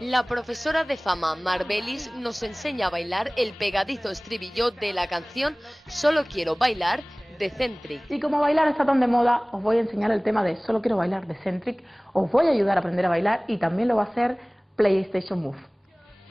La profesora de fama Marbelis nos enseña a bailar el pegadizo estribillo de la canción Solo quiero bailar de Centric. Y como bailar está tan de moda, os voy a enseñar el tema de Solo quiero bailar de Centric, os voy a ayudar a aprender a bailar y también lo va a hacer PlayStation Move.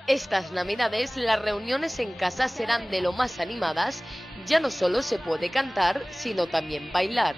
Estas navidades las reuniones en casa serán de lo más animadas, ya no solo se puede cantar, sino también bailar.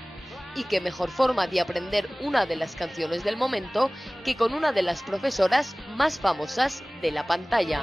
Y qué mejor forma de aprender una de las canciones del momento que con una de las profesoras más famosas de la pantalla.